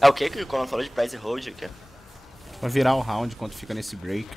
É o que que o Colin falou de price hold aqui? Pra virar o round enquanto fica nesse break.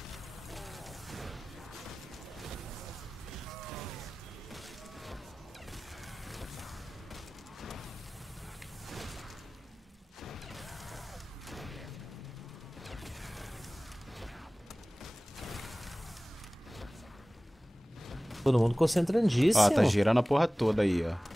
Todo mundo concentrandíssimo. Ó, tá girando a porra toda aí, ó.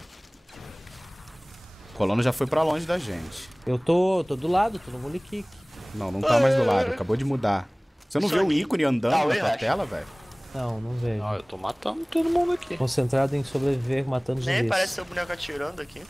O colono já foi pra longe da gente. Eu tô, tô do lado, tô no mole kick. Não, não tá mais do lado, acabou de mudar. Você não vê o ícone andando Ah, na tua acho. tela, velho? Não, não vejo. Não, eu tô matando todo mundo aqui. Concentrado em sobreviver, matando os Nem zumbis. parece ser o boneco atirando aqui.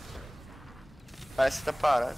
Parece que tá parado.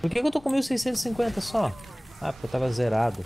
Por que, que eu tô com 1650 só? Ah, porque eu tava zerado.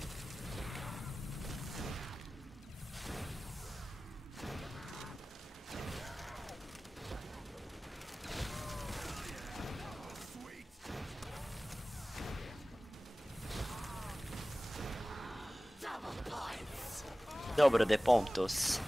Dobro de pontos.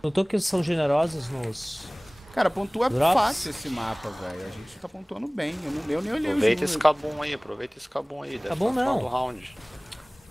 Notou que eles são generosos nos. Cara, pontua Drops. fácil esse mapa, velho. A gente tá pontuando bem. Eu, não, eu nem olhei Aproveita esse cabum aí, aproveita esse cabum aí. Deve Cabum tá não. do round.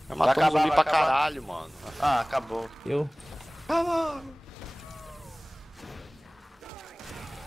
Vai matando acabar, zumbi vai pra acabar. caralho, mano. Ah, acabou. Eu.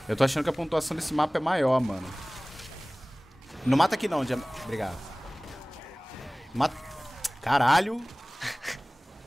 Eu tô achando que a pontuação desse mapa é maior, mano. Não mata aqui não, Jam... Obrigado. Mata... Caralho.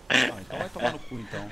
Então vai tomar no cu, então.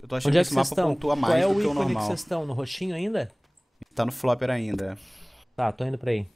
Eu tô achando Onde que é que esse mapa estão? pontua Qual mais é o do que o ícone que normal. vocês estão? No roxinho ainda? Tá no flopper ainda. Tá, tô indo pra aí.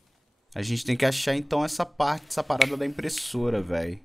A gente tem que achar então essa parte, essa parada da impressora, velho.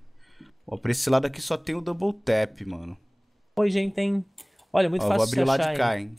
Ó, pra esse lado aqui só tem o double tap, mano. Oi, gente, tem. Olha, muito Ó, eu vou fácil abrir o achar, de cá, hein? hein.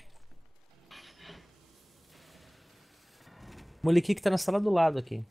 O Moliki que tá na sala do lado aqui.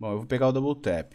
Bom, eu vou pegar o double tap.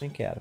Nem quero.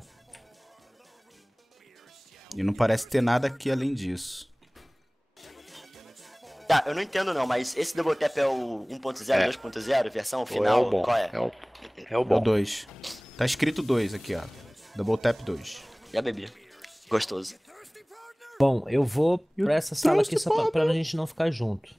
E não parece ter nada aqui além disso. Tá, eu não entendo não, mas esse Double Tap é o 1.0, É. 2.0, versão final? é o bom. Qual é? É o, é o É o bom. 2. Tá escrito 2 aqui, ó. Double tap 2. Já bebi. Gostoso. Bom, eu vou pra essa sala aqui só pra, pra a gente não ficar junto.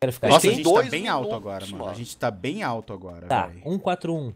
Quero ficar Nossa, a gente tá bem alto agora, mano. A gente tá bem alto agora, Tá, velho. 141.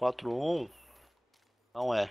4-1. Não é.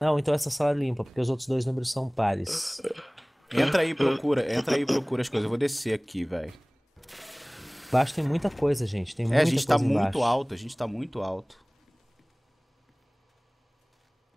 Não, então essa sala é limpa, porque os outros dois números são pares. Entra aí, procura. Entra aí e procura as coisas. Eu vou descer aqui, velho. Embaixo tem muita coisa, gente. Tem muita É, a gente tá muito embaixo. alto. A gente tá muito alto.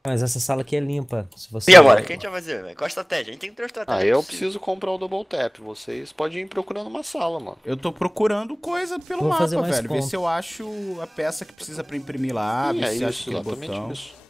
Mas essa sala aqui é limpa. Se você E agora, o que a gente vai fazer, velho? Qual a estratégia? A gente tem que ter uma estratégia. Ah, eu possível. preciso comprar o double tap. Vocês podem ir procurando uma sala, mano. Eu tô procurando coisa pelo Vou fazer mapa, mais velho. Ver se eu acho a peça que precisa pra imprimir lá. Ver é isso, aquele exatamente botão. isso.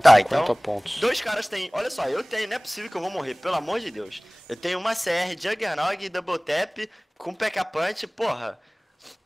Tá, 50 então, pontos. Dois caras têm. Olha só, eu tenho, não é possível que eu vou morrer, pelo amor de Deus. Eu tenho uma CR Juggernog Double Tap com PK Punch, porra.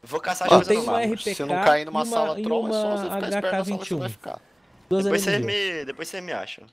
Vou caçar as coisas no mapa. RPK Se não cair numa uma- sala troll, é só você ficar esperto na sala que você HK-21. vai ficar. Duas Depois vocês me. Depois vocês me acham.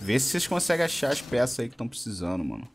Vê se vocês conseguem achar as peças aí que estão precisando, mano.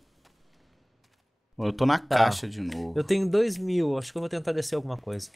Eu tô na Tá. caixa de novo. Eu tenho 2 mil, acho que eu vou tentar descer alguma coisa.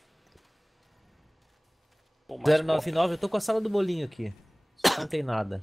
Pô, mas 099, eu tô com a sala do bolinho aqui. Não tem nada.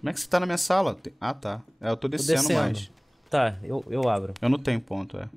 Como é que você tá na minha sala? Ah, tá. É, eu tô Tô descendo, descendo. mais. Tá, eu, eu abro. Eu não tenho ponto, é.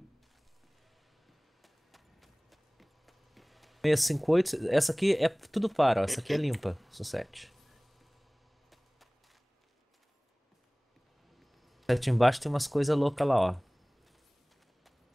658, essa aqui é tudo para, ó. Essa aqui é limpa, sucete. Sete embaixo tem umas coisas loucas lá, ó.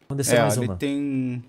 Vamos descer É, mais ali uma. tem.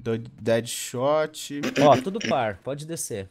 Deadshot. Ó, tudo par, pode descer.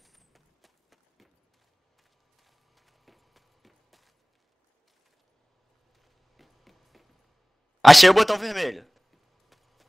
Achei o botão vermelho.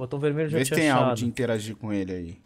Botão vermelho já Vê se tinha tem algo achado. de interagir com ele aí.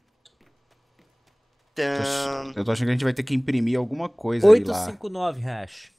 Tã. Eu tô achando que a gente vai ter que imprimir alguma coisa aí lá. 859 hash.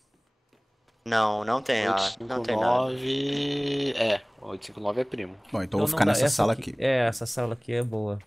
Não, não tem. Ah, não tem nada. 859... É, 859 é primo. Bom, então eu Então vou ficar nessa essa sala aqui. É, essa sala aqui é boa.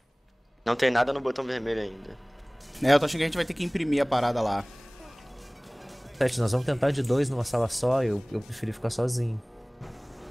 Não tem nada no botão vermelho ainda. É, eu tô achando que a gente vai ter que imprimir a parada lá. Sete, nós vamos tentar de dois numa sala só, eu, eu preferi ficar sozinho.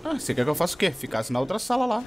Ah, você quer que eu faça o quê? Ficasse na outra sala lá.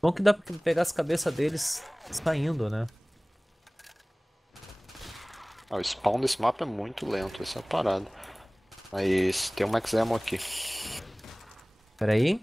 Bom que dá pra pegar as cabeças deles saindo, né? Ah, o spawn desse mapa é muito lento, essa é a parada. Mas tem um Max Ammo aqui. Pera aí.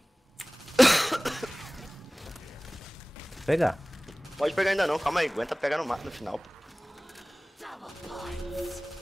Pegar. Pode pegar ainda não, calma aí, aguenta pegar no, ma- no final.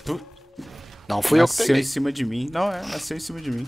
Tu Não fui eu que nasceu peguei. em cima de mim. Não, é, nasceu em cima de mim.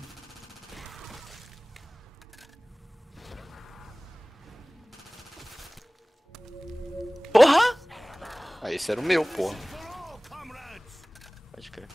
Esse era o meu, porra. Pode crer.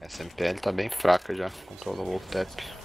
Essa MPL tá bem fraca já, controla o tap.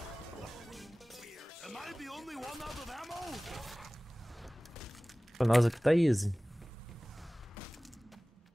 Pra nós aqui tá easy.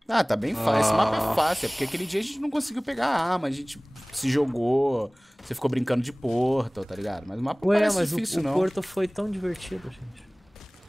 Ah, tá bem fácil. Esse mapa é fácil. É porque aquele dia a gente não conseguiu pegar a arma. A gente se jogou. Você ficou brincando de Portal, tá ligado? Mas o mapa Ué, parece mas o, difícil, o não. Porto foi tão divertido, gente.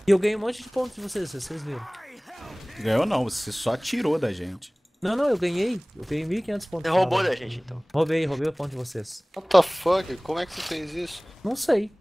E eu ganhei um monte de pontos de vocês, vocês viram. Ganhou não, você só tirou da gente. Não, não, eu ganhei. Eu ganhei 1.500 pontos. Você roubou da gente então. Roubei, roubei o ponto de vocês. What the fuck? Como é que você fez isso? Não sei.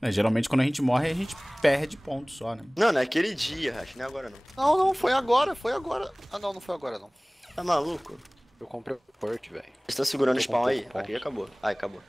É, geralmente quando a gente morre, a gente perde ponto só, né? Não, naquele dia, acho, não é agora não. Não, não, foi agora, foi agora. Ah não, não foi agora não. Tá maluco? Eu comprei o perk, velho. Vocês estão segurando o spawn aí? pouco Aqui ponto. acabou. Ai, acabou.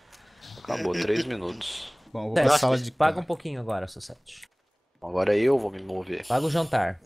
Acabou, 3 minutos. Bom, eu vou pra sala de paga um pouquinho agora, seu set. Agora eu vou me mover. Paga o jantar.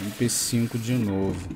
MP5 de novo.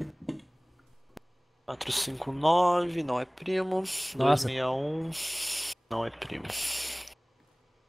459, não é primo. Nossa. 261, não é primo.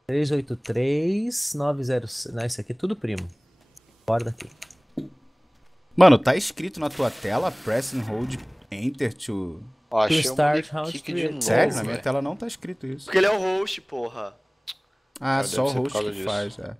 383, 906. Não, isso aqui é tudo primo. Fora daqui. Mano, tá escrito na tua tela, press and hold enter to... Ó, achei um start round kick de novo, Sério? Na minha tela não tá escrito isso. Porque ele é o host, porra. Ah, Ah, só o host que disso. faz, é.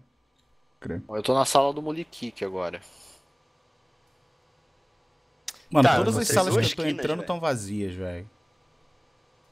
Eu tô na sala do Mulikik agora. Mano, Tá, todas as salas que eu tô esquinas, entrando estão vazias, velho.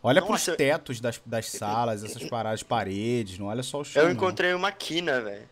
Olha pros Nossa, eu- tetos das, das salas, essas paradas, paredes, não olha só o chão. Eu não. encontrei uma quina, velho.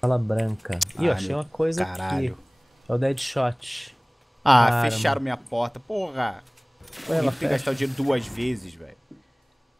Sala branca. Ih, eu Ah, achei uma coisa Caralho. aqui. É o Deadshot. Ah, Cara, fecharam minha porta. Porra! Ué, ela Eu tenho que gastar o dinheiro duas vezes, velho.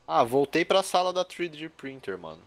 Ah, voltei pra sala da 3D Printer, mano.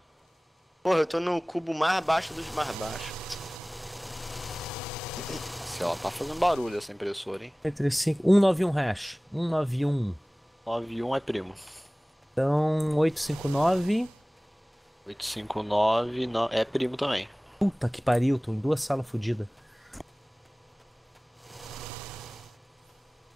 Porra, eu tô no cubo mais baixo dos mais baixos. Se ela tá fazendo barulho essa impressora, hein? 35, 191 hash. 191. 91 é primo. Então, 859. 859 não, é primo também. Puta que pariu, tô em duas salas fodidas.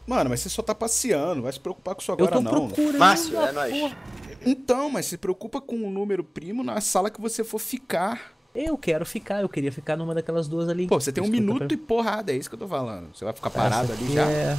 Mano, mas você só tá passeando, vai se preocupar com isso Eu agora tô não. procurando. Márcio, é nóis. Então, mas se preocupa com o número primo na sala que você for ficar. Eu quero ficar, eu queria ficar numa daquelas duas ali. Pô, você tem um eu minuto e pre- porrada, é isso que eu tô falando. Você vai ficar parado Essa ali já. É...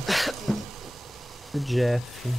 O Jeff.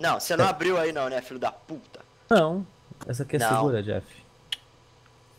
Não, você não abriu aí não, né, filho da puta. Não, essa aqui é Não. segura, Jeff.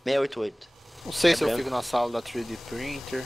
688. Não sei É se eu branco. fico na sala da 3D Printer.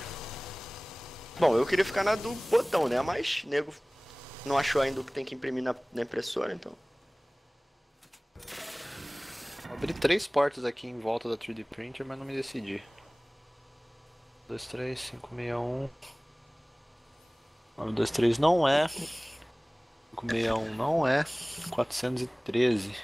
Bom, eu queria ficar na do botão, né? Mas nego não achou ainda o que tem que imprimir na, na impressora, então. Abri três portas aqui em volta da 3D Printer, mas não me decidi. 2, 3, 5, 6, 1. 9, 2, 3 não é. 561 não é. 413.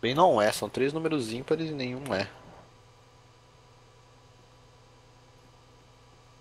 Bem, não é. São três números ímpares e nenhum é.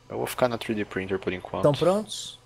Eu vou ficar na 3D Printer por enquanto. Estão prontos?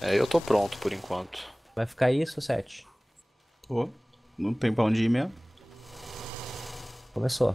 É, eu tô pronto por enquanto. Vai ficar isso, 7. Pô, não tem pra onde ir mesmo. Começou.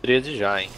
13 já, hein?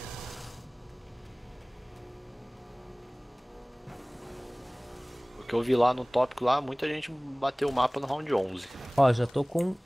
O que eu vi lá no tópico lá, muita gente bateu o mapa no round 11. Ó, já tô com.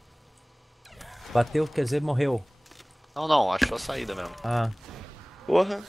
Bateu, quer dizer, morreu. Não, não, achou a saída mesmo. Ah, Porra.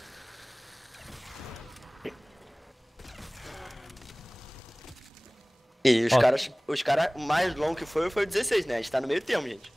E os Ó. caras, os caras, o mais longo que foi foi o 16, né? A gente tá no meio termo, gente.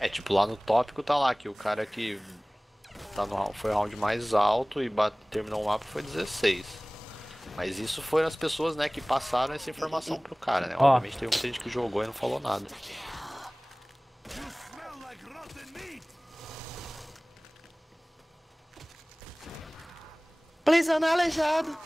É, tipo, lá no tópico tá lá que o cara que tá no, round- foi o round mais alto e bate- terminou o mapa foi 16. Mas isso foram as pessoas, né, que passaram essa informação pro cara, né? Ó. Obviamente teve muita gente que jogou e não falou nada. Blazando aleijado.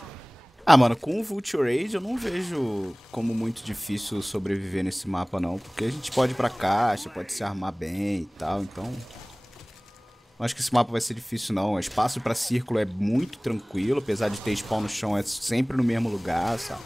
Ah, mano, com o Vulture eu não vejo como muito difícil sobreviver nesse mapa, não. Porque a gente pode ir pra caixa, pode se armar bem e tal, então... Não acho que esse mapa vai ser difícil, não. O espaço pra círculo é muito tranquilo, apesar de ter spawn no chão, é sempre no mesmo lugar, sabe?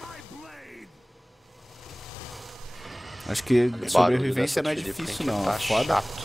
Acho que sobrevivência não é 3D difícil, não. Tá Foda chato.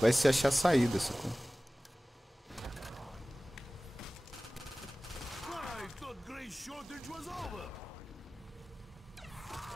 vai se achar saída, sacou?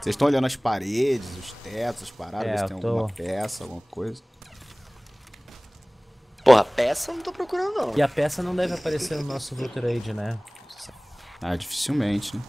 Vocês estão olhando as paredes, os tetos, as paradas, É, ver se tem tô. alguma peça, alguma coisa. Porra, peça eu não tô procurando não. E a peça não deve aparecer no nosso Vulturade, né? Ah, dificilmente, né?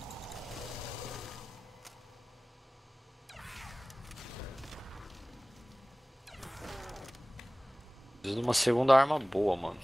Preciso de uma segunda arma boa, mano.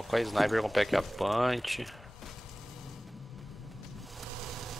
Só com a sniper com pack a punch.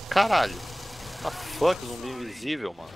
Caralho. What the fuck, zumbi invisível, mano.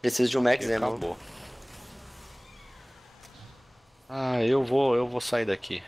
Preciso de um Max Ammo. acabou. Ah, eu vou, eu vou sair daqui.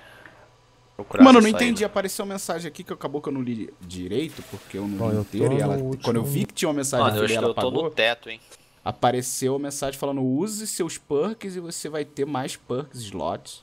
Procurar Mano, eu não saída. entendi. Apareceu uma mensagem aqui que acabou que eu não li direito, porque eu não li eu inteiro. E ela, último- quando eu vi que tinha uma mensagem Mano, eu, e ela eu tô apagou, no teto, hein. Apareceu a mensagem falando use seus perks e você vai ter mais perks slots.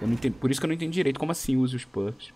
Eu não entendi, por isso que eu não entendi direito como assim use os perks.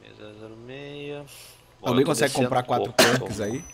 Mesa 06. Bom, Alguém consegue comprar quatro pouco, perks tô- aí?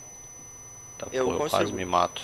Tá, Eu pô, eu quase consigo. me mato.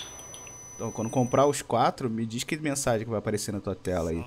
Então, quando comprar os quatro, me diz que mensagem que vai aparecer na tua tela aí.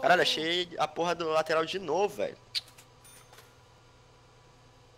Caralho, achei a porra do lateral de novo, velho.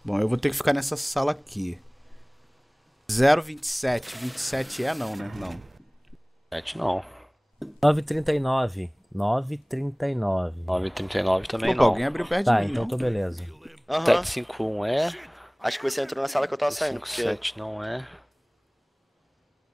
Bom, eu vou ter que ficar nessa sala aqui. 027. 27 é não, né? Não. 7 não. 939. 939. 939 também Opa, não. alguém abriu perto Tá, de mim, então não. tô beleza. Aham. 751 é. Acho que você entrou na sala que eu tava saindo, porque 57 não é.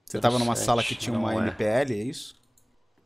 Você tava numa 07, sala que tinha uma não é. MPL, é isso?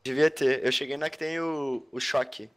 devia ter. Eu cheguei na que tem o, o choque.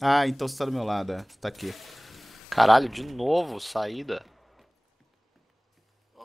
Ah, então você tá do meu lado, é. Tá aqui. Caralho, de novo, saída.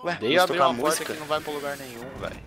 Ué, Dei abrir tocar uma porta música? que não vai pra lugar nenhum, velho.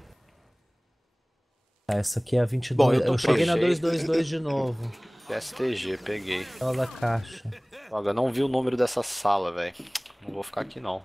Tá, essa aqui é a 22. Bom, eu eu cheguei na projeto. 222 de novo. STG, peguei. Aquela da caixa. Droga, não vi o número dessa sala, velho. Não vou ficar aqui não.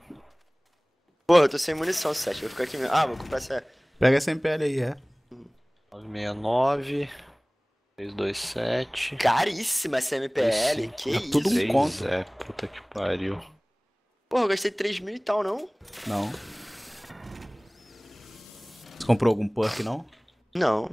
Porra, eu tô sem munição, 7. Vou ficar aqui mesmo. Ah, vou comprar essa. Pega essa MPL aí, é. 969 327 Caríssima essa MPL. Que tá isso? tudo um 3, conto. É, puta que pariu. Porra, eu gastei 3 mil e tal, não? Não. Você comprou algum perk, não? Não.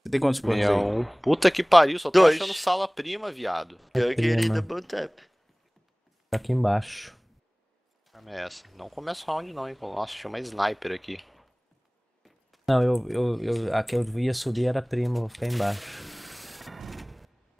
Você tem quantos perks aí? 61. Puta que pariu, só tô Dois. achando sala prima, viado. Eu prima. queria double tap. Tá aqui embaixo. Arma é essa? Não começa o round não, hein. Nossa, tinha uma sniper aqui. Não, eu, eu, eu, a que eu ia subir era primo, vou ficar embaixo.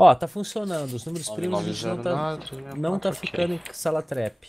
Ó, tá funcionando. Os números primos a gente não tá, 9909, não tá ficando em sala trap.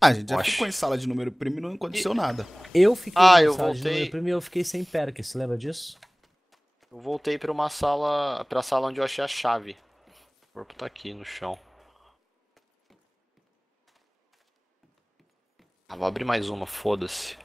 Ah, a gente já Oxe. ficou em sala de número primo e não aconteceu nada. Eu fiquei Ah, na eu sala de voltei. número primo e eu fiquei sem perk, você lembra disso? Eu voltei pra uma sala. pra sala onde eu achei a chave. O corpo tá aqui no chão. Ah, vou abrir mais uma, foda-se.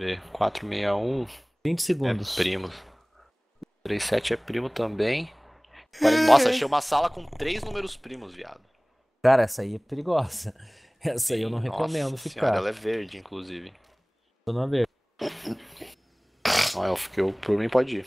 Vê, 461 20 é segundos. primo. 37 é primo também. Nossa, achei uma sala com três números primos, viado. Cara, essa aí é perigosa. Essa aí eu não Nossa recomendo senhora, ficar. ela é verde, inclusive. Tô na verde. Não, eu fiquei, eu- por mim pode ir.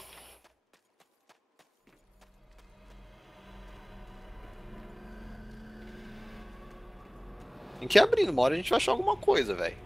Tem que ir abrindo, uma hora a gente vai achar alguma coisa, velho.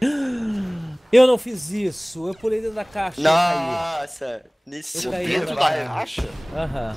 Eu não fiz isso. Eu pulei dentro da caixa. Nossa, nisso Eu caí dentro na da caixa. Aham.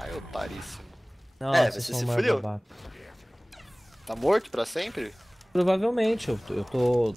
Ai, otaríssimo. Nossa, É, eu você se fudeu. babaca. Tá morto pra sempre? Provavelmente, eu tô, eu tô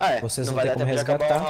Ah, é. Vocês não não dar tempo como resgatar.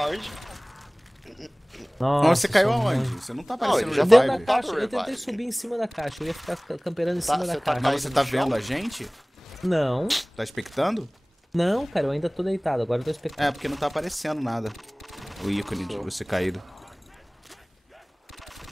Nossa, Onde você caiu aonde? muito- Você não tá aparecendo já Dentro da revive. caixa, eu Revive. tentei subir em cima da caixa, eu ia ficar ca- camperando em Tá, cima da tá caixa. Mas você tá vendo a gente? Não, Tá expectando? Não, cara, eu ainda tô deitado, agora eu tô expectando. É, porque não tá aparecendo nada. O ícone de você caído.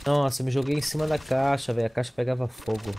Nossa, eu me joguei em cima da caixa, velho, a caixa pegava fogo.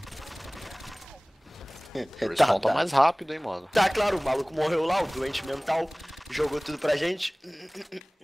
O Tá, tá tá. mais rápido, hein, mano. Tá, claro, o maluco morreu lá, o doente mental, jogou tudo pra gente.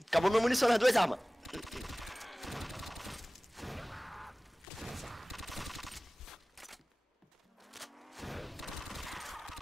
Acabou minha munição nas duas armas.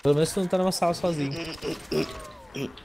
Pelo menos tu não tá numa sala sozinho.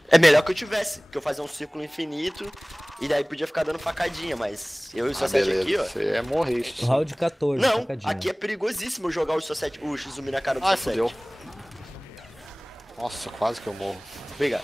É melhor que eu tivesse, que eu fazia um círculo infinito e daí podia ficar dando facadinha, mas eu e o Ah, Society beleza. aqui, ó. Você é morrer. Round 14, Não, facadinha. aqui é perigosíssimo eu jogar o Society, o zumbi na cara do Ai, Society. fodeu. Nossa, quase que eu morro. Obrigado.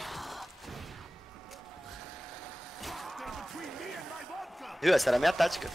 Viu? Essa era a minha tática.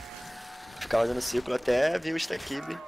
Ficava dando círculo até vir o Stakib.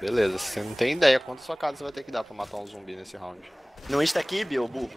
Beleza, você não tem ideia quantas facadas você vai ter que dar pra matar um zumbi nesse round. No Instakib, ô burro.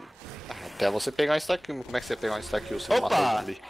Até você pegar um stack Como é que você pegar um stack kill se não matar o Opa! zumbi?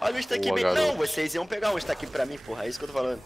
Olha o Instakib. Boa, Não, vocês iam pegar um Instakib pra mim, porra. É isso que eu tô falando.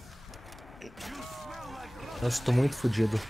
Eu estou muito fudido.